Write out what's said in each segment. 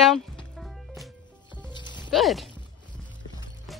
Down. Good.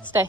Stay.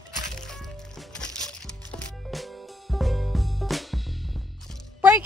Break.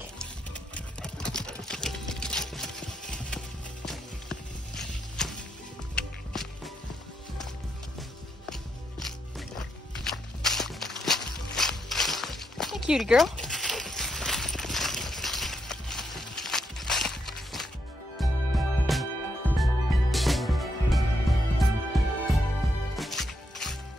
Hey, cutie girl.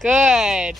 Good.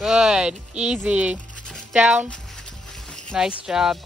Good. Easy. Down. Nice job.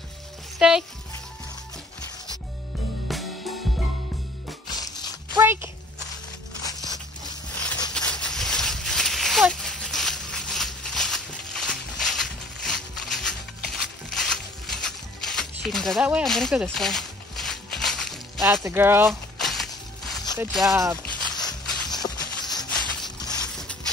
Stay. Break. One. She can go that way. I'm going to go this way. That's a girl. Good job.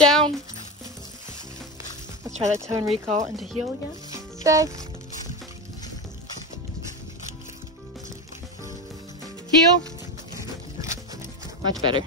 Down. Let's try that tone recall into heel again. Stay. Heel. Much better.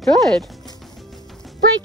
Good. Break.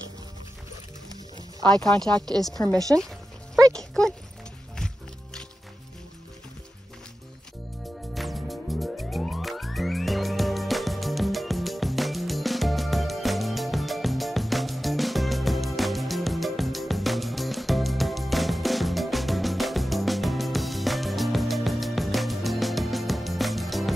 Eye contact is permission. Break. Go on.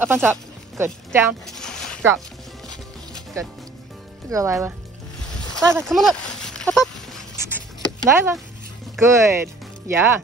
Up on top. Good. Down. Drop. Good. Good girl, Lila. Lila, come on up. Up, up. Lila. Good. Yeah.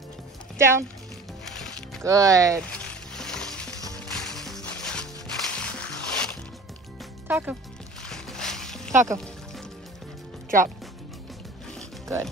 Down. Good. Taco. Taco. Drop. Good.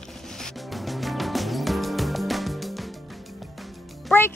Break.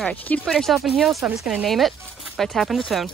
All right, she keeps putting herself in heel, so I'm just gonna name it by tapping the tone.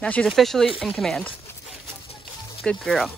Now she's officially in command. Good girl.